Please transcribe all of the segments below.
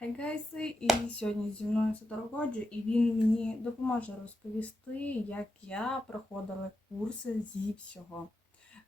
Гайси, і сьогодні зі мною Сидороджу, і він мені допоможе розповісти, як я проходила курси зі всього.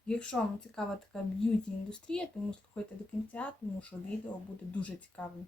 Якщо вам цікава така б'юті індустрія, тому слухайте до кінця, тому що відео буде дуже цікавим.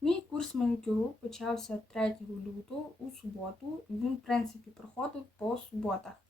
Мій курс манікюру почався 3 лютого у суботу. Він, в принципі, проходив по суботах.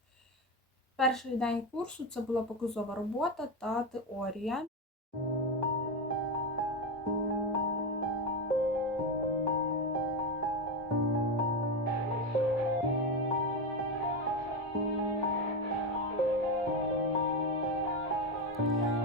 Перший день курсу це була показова робота та теорія.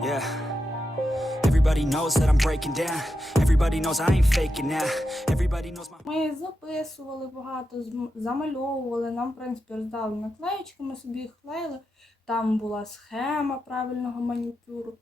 Yeah. Everybody knows that I'm breaking down. Everybody knows I ain't faking now. Everybody knows my. Ми записували багато, замальовували. Нам, в принципі, роздали наклеєчки, ми собі їх клеїли. Там була схема правильного манікюру,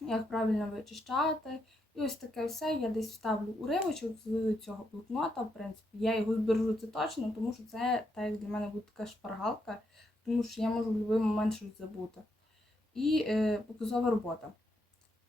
як правильно вичищати. І ось таке все. Я десь вставлю уривочок з цього блокнота. В принципі, я його збережу це точно, тому що це так для мене буде така шпаргалка, тому що я можу в будь-який момент щось забути. І е, показова робота.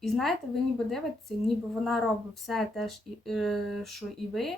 І знаєте, ви ніби дивитеся, ніби вона робить все те е, що і ви,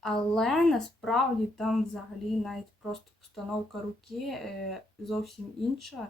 але насправді там взагалі навіть просто постановка руки е, зовсім інша.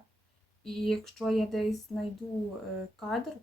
І якщо я десь знайду е, кадр,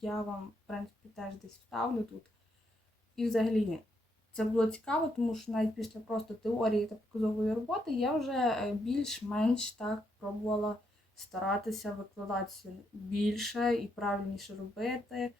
я вам, в принципі, теж десь вставлю тут. І взагалі це було цікаво, тому що навіть після просто теорії та показової роботи я вже е, більш-менш так пробувала старатися викладатися більше і правильніше робити.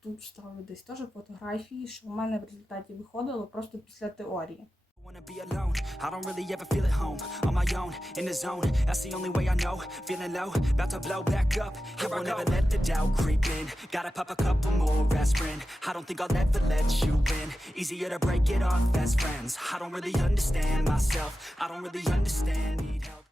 Тут ставлю десь теж фотографії, що в мене в результаті виходило просто після теорії. Wanna be alone. I don't really ever feel at home. On my own, in the zone. That's the only way I know. Feeling low, about to blow back up. Here I never let the doubt creep in. Gotta pop a couple more aspirin. I don't think I'll ever let you in. Easier to break it off best friends. I don't really understand myself. I don't really understand. Need help.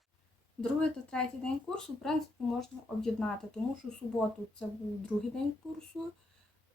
Другий та третій день курсу, в принципі, можна об'єднати, тому що суботу це був другий день курсу.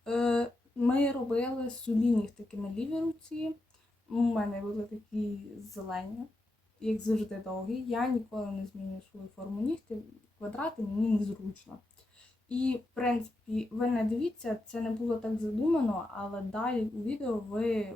Е, Ми робили собі нігтики на лівій руці. У мене були такі зелені, як завжди довгі. Я ніколи не змінюю свою форму нігтів. Квадрати мені незручно. І, в принципі, ви не дивіться, це не було так задумано, але далі у відео ви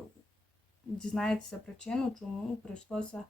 дізнаєтеся причину, чому прийшлося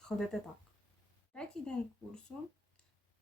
ходити так. Третій день курсу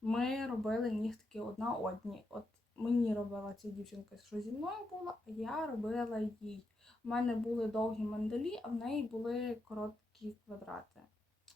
ми робили нігтики одна одній. От мені робила ця дівчинка, що зі мною була, а я робила їй. У мене були довгі мандалі, а в неї були короткі квадрати.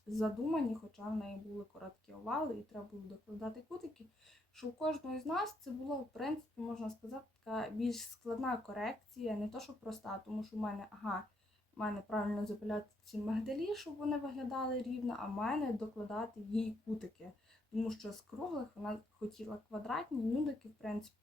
Задумані, хоча в неї були короткі овали, і треба було докладати кутики. Що у кожної з нас це було, в принципі, можна сказати, така більш складна корекція, не то, що проста, тому що в мене, ага, в мене правильно запиляти ці мигдалі, щоб вони виглядали рівно, а в мене докладати їй кутики. Тому що з круглих вона хотіла квадратні нюдики, в принципі.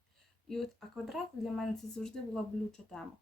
І от, а квадрати для мене це завжди була болюча тема.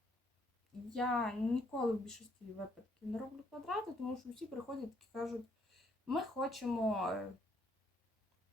Я ніколи в більшості випадків не роблю квадрати, тому що всі приходять і кажуть, ми хочемо е,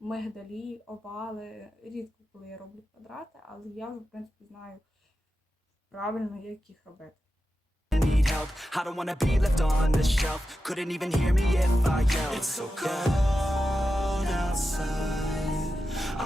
мигдалі, овали. Рідко, коли я роблю квадрати, але я вже, в принципі, знаю правильно, як їх робити. Help. I don't wanna be left on the shelf. Couldn't even hear me if I yelled. It's so cold outside.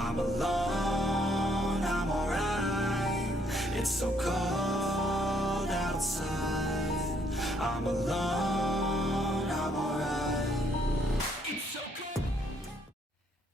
I'm alone. I'm alright. It's so cold outside. I'm alone. I'm alright. It's so cold.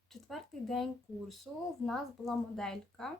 Четвертий день курсу в нас була моделька,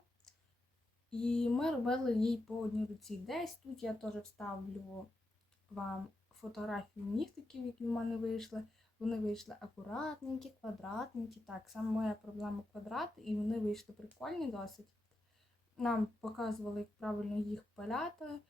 і ми робили їй по одній руці. Десь тут я теж вставлю вам фотографії нігтиків, які в мене вийшли. Вони вийшли акуратненькі, квадратненькі. Так, саме моя проблема квадрати, і вони вийшли прикольні досить. Нам показували, як правильно їх паляти,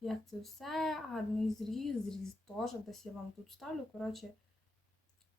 як це все, гарний зріз, зріз теж, десь я вам тут вставлю. Коротше,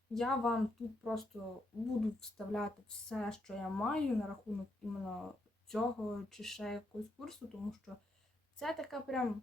я вам тут просто буду вставляти все, що я маю на рахунок іменно цього чи ще якогось курсу, тому що це така прям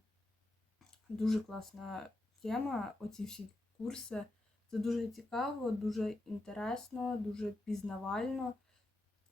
дуже класна тема, оці всі курси. Це дуже цікаво, дуже інтересно, дуже пізнавально.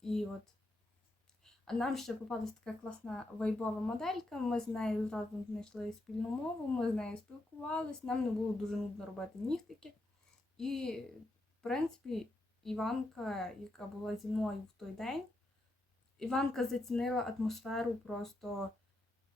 І от а нам ще попалась така класна вайбова моделька. Ми з нею зразу знайшли спільну мову, ми з нею спілкувались, нам не було дуже нудно робити нігтики. І, в принципі, Іванка, яка була зі мною в той день, Іванка зацінила атмосферу просто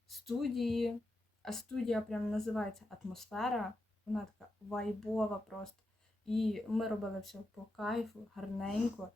студії. А студія прям називається атмосфера. Вона така вайбова просто. І ми робили все по кайфу, гарненько.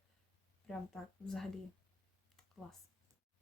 Прям так взагалі клас.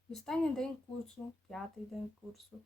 Останній день курсу, п'ятий день курсу,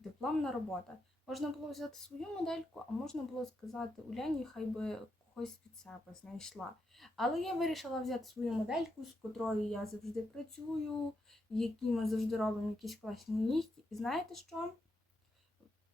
дипломна робота. Можна було взяти свою модельку, а можна було сказати Уляні, хай би когось від себе знайшла. Але я вирішила взяти свою модельку, з котрою я завжди працюю, які ми завжди робимо якісь класні нігті. І знаєте що?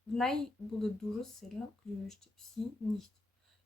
В неї були дуже сильно клюючі всі нігті.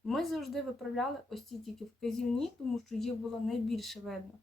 Ми завжди виправляли ось ці тільки вказівні, тому що їх було найбільше видно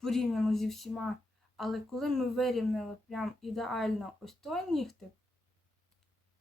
порівняно зі всіма. Але коли ми вирівняли прям ідеально ось той нігтик,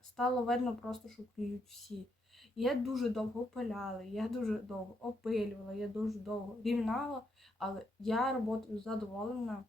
стало видно просто, що клюють всі. Я дуже довго пиляла, я дуже довго опилювала, я дуже довго рівнала, але я роботою задоволена.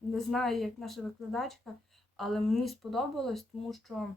Не знаю, як наша викладачка, але мені сподобалось, тому що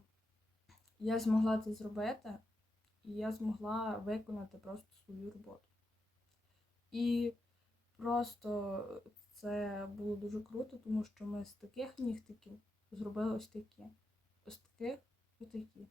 я змогла це зробити, і я змогла виконати просто свою роботу. І просто це було дуже круто, тому що ми з таких нігтиків зробили ось такі. Ось таких і такі.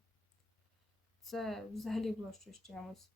Це взагалі було щось чимось.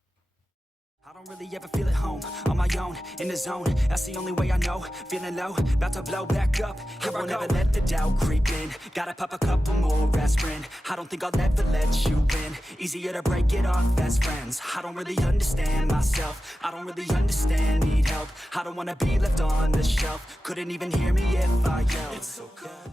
I don't really ever feel at home on my own in the zone. That's the only way I know. Feeling low, about to blow back up. Here I will never let the doubt creep in. Gotta pop a couple more aspirin. I don't think I'll ever let you in. Easier to break it off best friends. I don't really understand myself. I don't really understand, need help. I don't wanna be left on the shelf. Couldn't even hear me if I yelled. It's so good.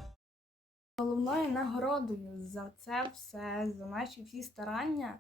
Головною нагородою за це все, за наші всі старання,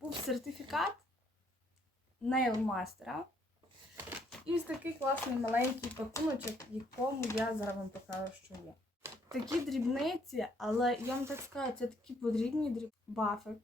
був сертифікат нейлмастера. І ось такий класний маленький пакуночок, якому я зараз вам покажу, що є. Такі дрібниці, але я вам так скажу, це такі подрібні дріб... бафик.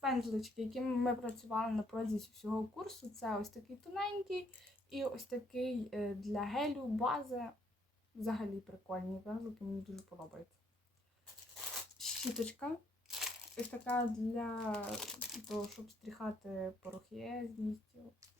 Пензлички, якими ми працювали на протязі всього курсу. Це ось такий тоненький і ось такий е, для гелю бази. Взагалі прикольні пензлики, мені дуже подобається. Щіточка. Ось така для того, щоб стріхати порохи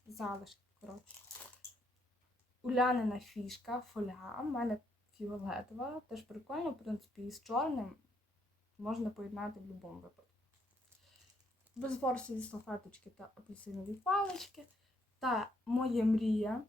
з залишки, коротше. Улянина фішка, фольга. У мене фіолетова. Теж прикольно, в принципі, і з чорним можна поєднати в будь-якому випадку. Безворсові салфеточки та апельсинові палички. Та моя мрія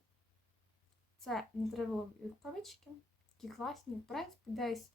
це нітривелові рукавички, такі класні. В принципі, десь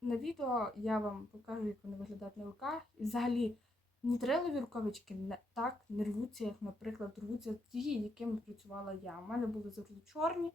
на відео я вам покажу, як вони виглядають на руках. І взагалі нітрилові рукавички так не рвуться, як, наприклад, рвуться ті, якими працювала я. У мене були завжди чорні,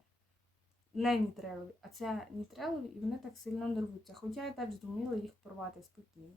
не нітрилові, а це нітрилові, і вони так сильно не рвуться. Хоча я теж зуміла їх порвати спокійно.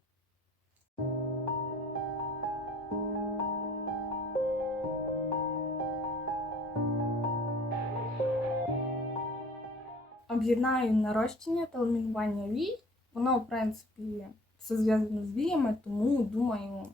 Об'єднаю нарощення та ламінування вій. Воно, в принципі, все зв'язано з віями, тому думаю,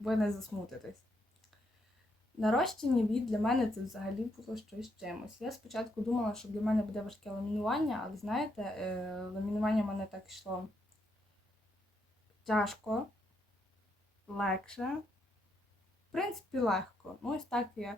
ви не засмутитесь. Нарощення вій для мене це взагалі було щось чимось. Я спочатку думала, що для мене буде важке ламінування, але знаєте, е, ламінування в мене так йшло тяжко, легше. В принципі, легко. Ну, ось так я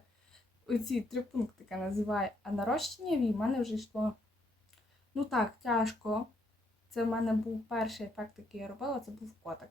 оці три пунктика називаю, а нарощення вій в мене вже йшло. Ну так, тяжко. Це в мене був перший ефект, який я робила, це був котик.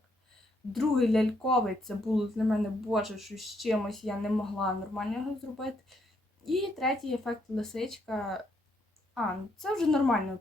Другий ляльковий це було для мене боже, що з чимось я не могла нормально його зробити. І третій ефект лисичка. А, ну це вже нормально.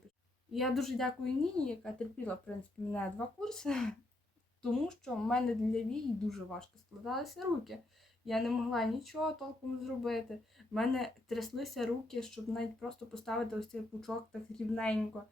Я дуже дякую Ніні, яка терпіла, в принципі, мене два курси, тому що в мене для вій дуже важко складалися руки. Я не могла нічого толком зробити. У мене тряслися руки, щоб навіть просто поставити ось цей пучок так рівненько.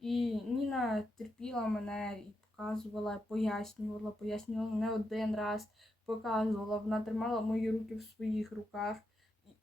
І Ніна терпіла мене і показувала, пояснювала, пояснювала не один раз, показувала. Вона тримала мої руки в своїх руках.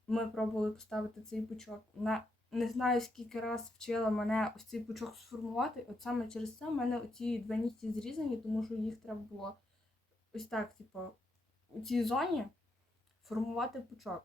Ми пробували поставити цей пучок. Вона не знаю, скільки раз вчила мене ось цей пучок сформувати. От саме через це в мене оці два нігті зрізані, тому що їх треба було ось так, типу, у цій зоні формувати пучок.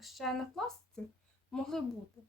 Ще на пластиці могли бути.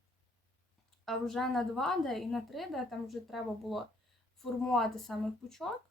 А вже на 2D і на 3D там вже треба було формувати саме пучок.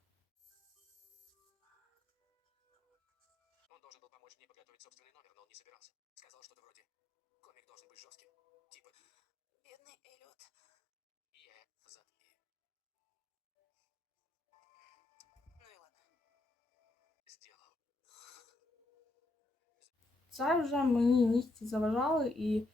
Це вже мені нігті заважали, і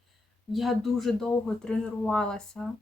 я дуже довго тренувалася.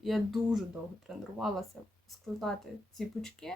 Я дуже довго тренувалася складати ці пучки.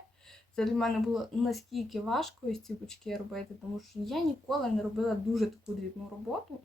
Це для мене було наскільки важко ці пучки робити, тому що я ніколи не робила дуже таку дрібну роботу.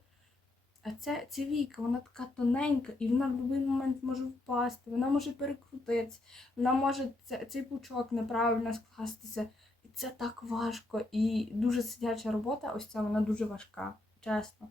А ця, ця війка, вона така тоненька, і вона в будь-який момент може впасти, вона може перекрутитися, вона може цей пучок неправильно скластися. Це так важко. І дуже сидяча робота, ось ця вона дуже важка, чесно.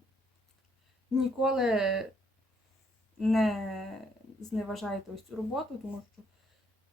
Ніколи не зневажайте ось цю роботу, тому що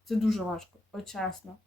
це дуже важко, от чесно.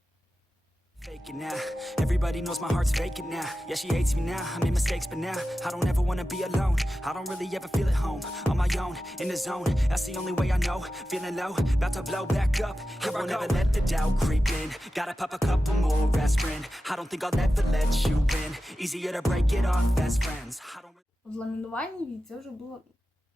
Faking now. Everybody knows my heart's faking now. Yeah, she hates me now. I made mistakes, but now I don't ever wanna be alone. I don't really ever feel at home. On my own, in the zone. That's the only way I know. Feeling low, about to blow back up. Here I never let the doubt creep in. Gotta pop a couple more aspirin. I don't think I'll ever let you in. Easier to break it off best friends. I don't. В ламінуванні це вже було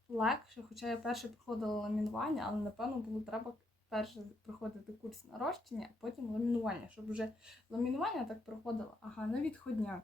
легше, хоча я перше проходила ламінування, але напевно було треба перше проходити курс нарощення, а потім ламінування, щоб вже ламінування так проходило, ага, на відходня.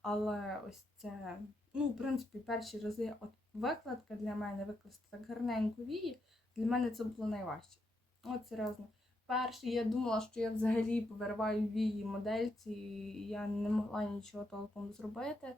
Але ось це, ну, в принципі, перші рази от викладка для мене, викласти так гарненько вії, для мене це було найважче. От серйозно. Перший я думала, що я взагалі повириваю вії модельці, і я не могла нічого толком зробити.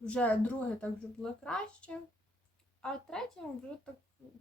Вже друге так вже було краще. А третє вже так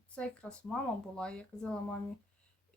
це якраз мама була. Я казала мамі,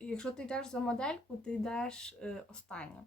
якщо ти йдеш за модельку, ти йдеш е, останнє.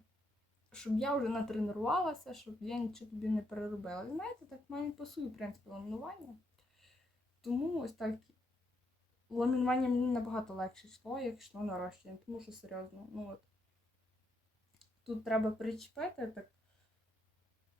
Щоб я вже натренувалася, щоб я нічого тобі не переробила. Знаєте, так мамі пасує, в принципі, ламінування. Тому ось так ламінування мені набагато легше йшло, як йшло нарощення. Тому що серйозно, ну от тут треба причепити так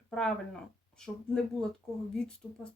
правильно, щоб не було такого відступу,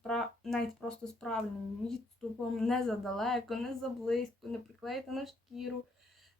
навіть просто з правильним відступом, не задалеко, не заблизько, не приклеїти на шкіру,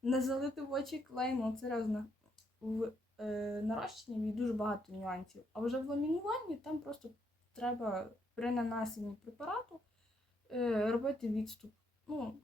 не залити в очі клей. Ну, серйозно, в е, нарощенні дуже багато нюансів. А вже в ламінуванні там просто треба при нанесенні препарату е, робити відступ. Ну,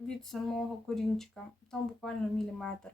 від самого корінчика, там буквально міліметр.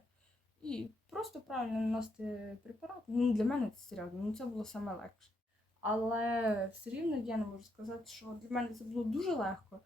І просто правильно наносити препарат. Ну, для мене це серйозно, ну це було саме легше. Але все рівно я не можу сказати, що для мене це було дуже легко,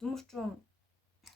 тому що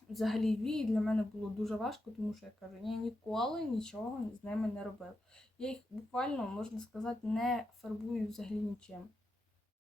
взагалі вії для мене було дуже важко, тому що я кажу, я ніколи нічого з ними не робила. Я їх буквально, можна сказати, не фарбую взагалі нічим.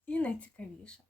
І найцікавіше.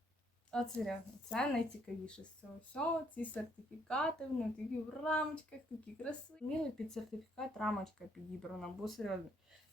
От серйозно, це найцікавіше з цього всього. Ці сертифікати, вони такі в рамочках, такі красиві. Міли під сертифікат рамочка підібрана, бо серйозно.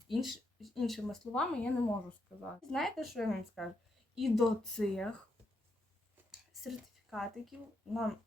Інш, іншими словами я не можу сказати. Знаєте, що я вам скажу? І до цих сертифікатиків нам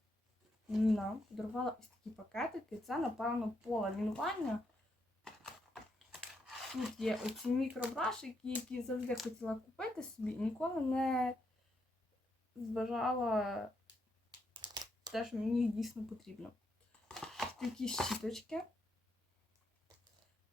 Ніна подарувала ось такі пакетики. Це, напевно, по ламінуванню. Тут є оці мікробрашики, які завжди хотіла купити собі, і ніколи не зважала те, що мені дійсно потрібно. Такі щіточки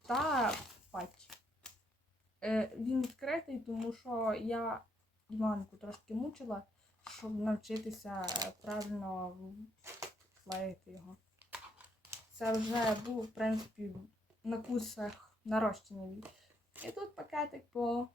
та патч. Е, він відкритий, тому що я Іванку трошки мучила, щоб навчитися правильно клеїти його. Це вже був, в принципі, на курсах нарощення вій. І тут пакетик по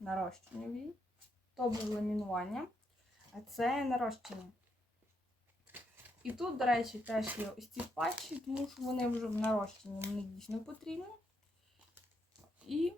нарощенню вій. То було ламінування, а це нарощення. І тут, до речі, теж є ось ці патчі, тому що вони вже в нарощенні, мені дійсно потрібні. І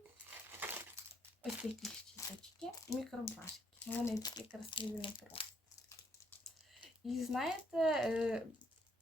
ось такі щіточки, мікробрашки. Ну, Вони такі красиві на. І знаєте, е,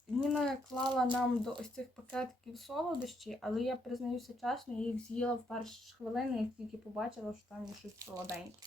Ніна клала нам до ось цих пакетиків солодощі, але я признаюся чесно, я їх з'їла в перші хвилини, як тільки побачила, що там є щось солоденьке.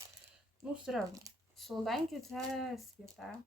Ну, серйозно, солоденьке це святе.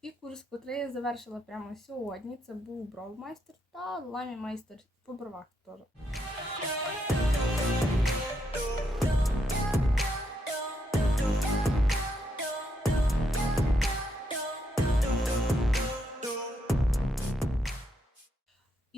І курс, котрий я завершила прямо сьогодні, це був бровмайстер та ламі-майстер по бровах теж.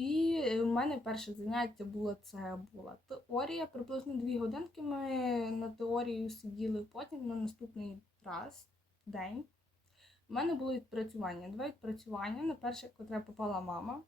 І в мене перше заняття було це була теорія. Приблизно дві годинки ми на теорію сиділи, потім на наступний раз, день. У мене було відпрацювання. Два відпрацювання. На перше, котре попала мама.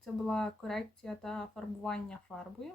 Це була корекція та фарбування фарбою.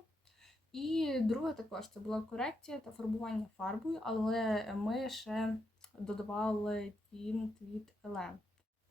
І друге також це була корекція та фарбування фарбою, але ми ще додавали тінт від LM.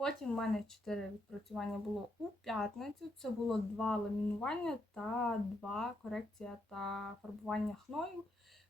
Потім в мене чотири відпрацювання було у п'ятницю. Це було два ламінування та два корекція та фарбування хною.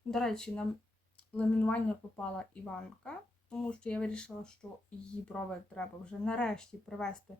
До речі, на ламінування попала Іванка, тому що я вирішила, що її брови треба вже нарешті привести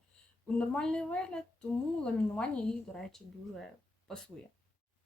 у нормальний вигляд, тому ламінування їй, до речі, дуже пасує.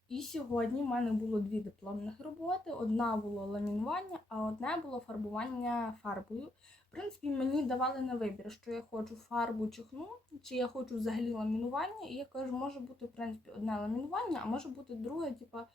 І сьогодні в мене було дві дипломних роботи. Одна було ламінування, а одне було фарбування фарбою. В принципі, мені давали на вибір, що я хочу фарбу чи хну, чи я хочу взагалі ламінування. І я кажу, може бути в принципі одне ламінування, а може бути друге, типа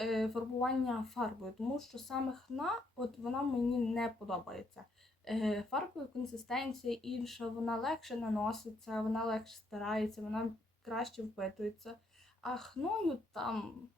е, фарбування фарбою, тому що саме хна, от вона мені не подобається. Е, Фарбою консистенція інша, вона легше наноситься, вона легше стирається, вона краще впитується. Хною там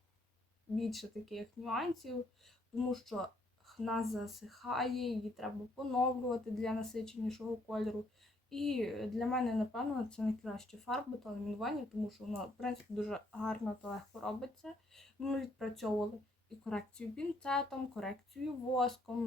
більше таких нюансів, тому що хна засихає, її треба поновлювати для насиченішого кольору. І для мене, напевно, це найкраще фарба та ламінування, тому що воно, в принципі, дуже гарно та легко робиться. Ми відпрацьовували і корекцію пінцетом, корекцію воском.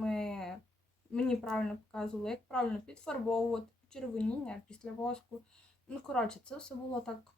Мені правильно показували, як правильно підфарбовувати, почервоніння після воску. Ну, коротше, це все було так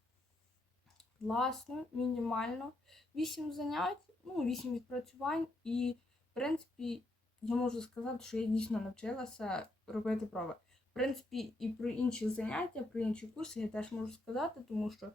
класно, мінімально. Вісім занять, ну, вісім відпрацювань, і, в принципі, я можу сказати, що я дійсно навчилася робити прови. В принципі, і про інші заняття, про інші курси я теж можу сказати, тому що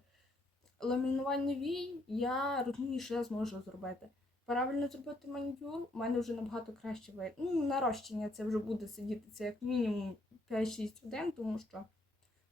ламінування вій я розумію, що я зможу зробити. Правильно зробити манікюр, у мене вже набагато краще вийде. Ну, нарощення це вже буде сидіти це як мінімум 5-6 годин, тому що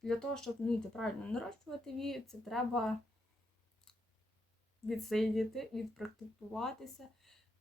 для того, щоб вміти правильно нарощувати вії, це треба відсидіти, відпрактикуватися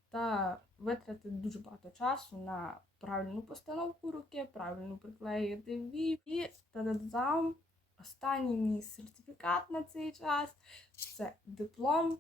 та витратити дуже багато часу на правильну постановку руки, правильно приклеїти вії. І та-да-дам, останній мій сертифікат на цей час це диплом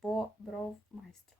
по бровмайстру.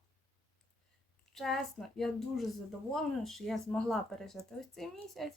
Чесно, я дуже задоволена, що я змогла пережити ось цей місяць,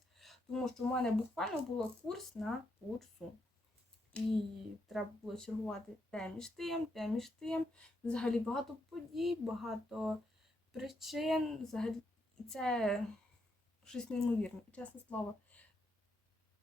тому що в мене буквально було курс на курсу. І треба було чергувати те між тим, те між тим. Взагалі багато подій, багато причин. Взагалі, це щось неймовірне, чесне слово.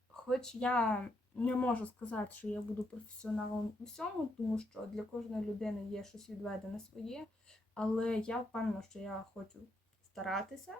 Хоч я не можу сказати, що я буду професіоналом у всьому, тому що для кожної людини є щось відведене своє, але я впевнена, що я хочу старатися,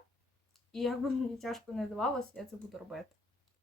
і як би мені тяжко не давалося, я це буду робити.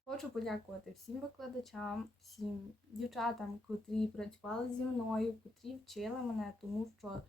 Хочу подякувати всім викладачам, всім дівчатам, котрі працювали зі мною, котрі вчили мене, тому що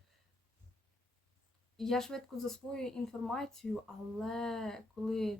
я швидко засвоюю інформацію, але коли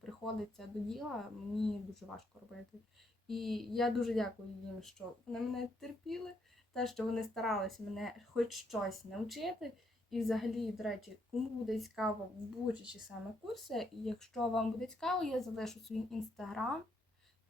приходиться до діла, мені дуже важко робити. І я дуже дякую їм, що вони мене терпіли, те, що вони старалися мене хоч щось навчити. І взагалі, до речі, кому буде цікаво будь-які саме курси, і якщо вам буде цікаво, я залишу свій інстаграм.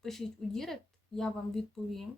Пишіть у Дірект, я вам відповім.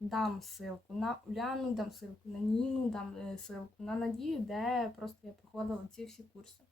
Дам ссылку на Уляну, дам ссылку на Ніну, дам е, ссылку на Надію, де просто я проходила ці всі курси.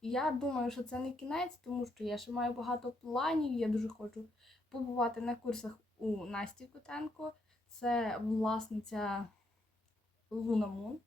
І я думаю, що це не кінець, тому що я ще маю багато планів. Я дуже хочу побувати на курсах у Насті Котенко. Це власниця Луна Мун.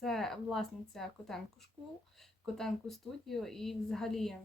Це власниця Котенко школ, Котенко студіо і взагалі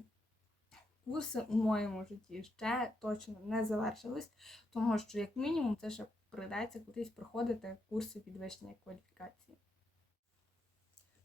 курси у моєму житті ще точно не завершились, тому що, як мінімум, це ще прийдеться кудись проходити курси підвищення кваліфікації.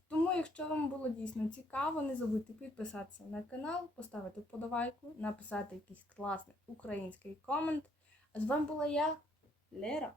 Тому, якщо вам було дійсно цікаво, не забудьте підписатися на канал, поставити вподобайку, написати якийсь класний український комент. А з вами була я, Лера.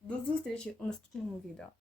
До зустрічі у наступному відео.